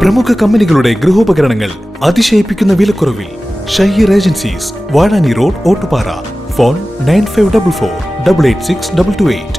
പ്രമുഖ കമ്പനികളുടെ ഗൃഹോപകരണങ്ങൾ അതിശയിപ്പിക്കുന്ന വിലക്കുറവിൽ Shaheer agencies Vazhani road Ottupara. Phone nine five double four double eight six double two eight.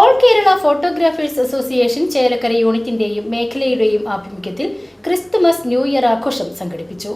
All Kerala photographers association Chelakkara യൂണിറ്റിന്റെയും മേഖലയുടെയും ആഭിമുഖ്യത്തിൽ ക്രിസ്തുമസ് ന്യൂ ഇയർ ആഘോഷം സംഘടിപ്പിച്ചു.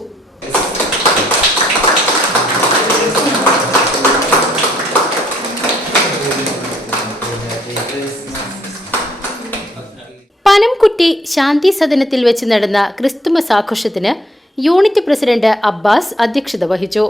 പനംകുട്ടി ശാന്തി സദനത്തിൽ വെച്ച് നടന്ന ക്രിസ്തുമസ് ആഘോഷത്തിന് യൂണിറ്റ് പ്രസിഡന്റ് അബ്ബാസ് അധ്യക്ഷത വഹിച്ചു.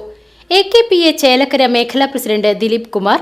A K P A Chelakkara മേഖലാ പ്രസിഡന്റ് ദിലീപ് കുമാർ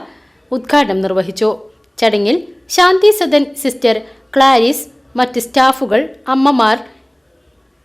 ഉദ്ഘാടനം നിർവഹിച്ചു. ചടങ്ങിൽ ശാന്തി സദൻ സിസ്റ്റർ ക്ലാരിസ് മറ്റ് സ്റ്റാഫുകൾ അമ്മമാർ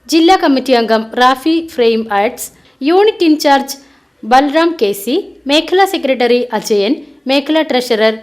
ജില്ലാ കമ്മിറ്റി അംഗം Rafi frame arts unit incharge Balram K C മേഖലാ സെക്രട്ടറി അജയൻ മേഖലാ treasurer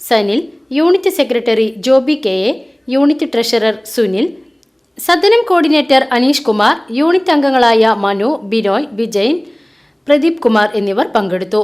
Sanil unit secretary Joby K A unit treasurer Sunil Sadanam coordinator Aneesh Kumar unit അംഗങ്ങളായ മനു ബിനോയ് വിജയൻ പ്രദീപ് കുമാർ എന്നിവർ പങ്കെടുത്തു.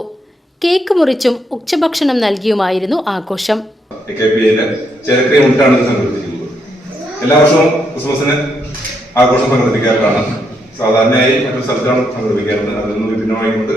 കേക്ക് മുറിച്ചും ഉച്ചഭക്ഷണം നൽകിയുമായിരുന്നു ആഘോഷം. എല്ലാ വർഷവും ക്രിസ്മസിന് ആഘോഷം സംഘടിപ്പിക്കാറുള്ളതാണ്. സാധാരണയായി മറ്റൊരു സ്ഥലത്താണ് സംഘടിപ്പിക്കാറുള്ളത്. അതിൽ നിന്ന് വിഭിന്നമായിക്കൊണ്ട്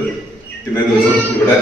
ഇന്നേ ദിവസം ഇവിടെ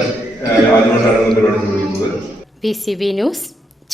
ആദ്യമായിട്ടാണ് പരിപാടി സംഘടിപ്പിക്കുന്നത്. P C B news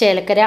Chelakkara.